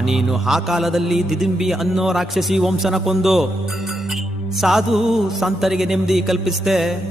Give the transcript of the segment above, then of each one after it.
ನೀನು ಆ ಕಾಲದಲ್ಲಿ ದಿದಿಂಬಿ ಅನ್ನೋ ರಾಕ್ಷಸಿ ವಂಶನ ಕೊಂದು ಸಾಧು ಸಂತರಿಗೆ ನೆಮ್ಮದಿ ಕಲ್ಪಿಸ್ತೆ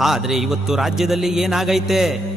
ಆದ್ರೆ ಇವತ್ತು ರಾಜ್ಯದಲ್ಲಿ ಏನಾಗೈತೆ?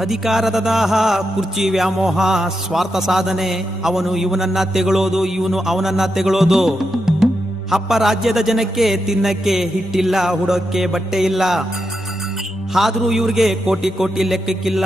ಅಧಿಕಾರದ ದಾಹ ಕುರ್ಚಿ ವ್ಯಾಮೋಹ ಸ್ವಾರ್ಥ ಸಾಧನೆ ಅವನು ಇವನನ್ನ ತೆಗಳೋದು ಇವನು ಅವನನ್ನ ತೆಗಳೋದು. ಅಪ್ಪ ರಾಜ್ಯದ ಜನಕ್ಕೆ ತಿನ್ನಕ್ಕೆ ಹಿಟ್ಟಿಲ್ಲ ಹುಡೋಕ್ಕೆ ಬಟ್ಟೆ ಇಲ್ಲ. ಆದ್ರೂ ಇವ್ರಿಗೆ ಕೋಟಿ ಕೋಟಿ ಲೆಕ್ಕಕ್ಕಿಲ್ಲ.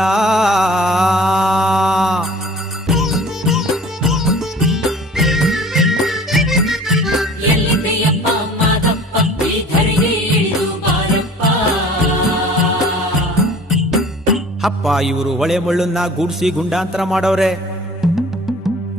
ಅಪ್ಪ ಇವರು ಹೊಳೆ ಮುಳ್ಳನ್ನ ಗೂಡ್ಸಿ ಗುಂಡಾಂತರ ಮಾಡೋರೆ.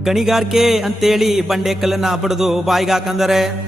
ಗಣಿಗಾರಿಕೆ ಅಂತೇಳಿ ಬಂಡೆ ಕಲ್ಲನ್ನ ಬಡಿದು ಬಾಯಿಗಾಕಂದರೆ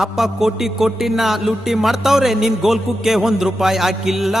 ಅಪ್ಪ ಕೋಟಿ ಕೋಟಿನ ಲುಟ್ಟಿ ಮಾಡ್ತಾವ್ರೆ ನಿನ್ ಗೋಲ್ಕುಕ್ಕೆ ಒಂದ್ ರೂಪಾಯಿ ಹಾಕಿಲ್ಲ.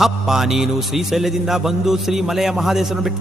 ಅಪ್ಪ ನೀನು ಶ್ರೀಶೈಲದಿಂದ ಬಂದು ಶ್ರೀ ಮಲೆಯ ಮಹಾದೇಶನ ಬಿಟ್ಟು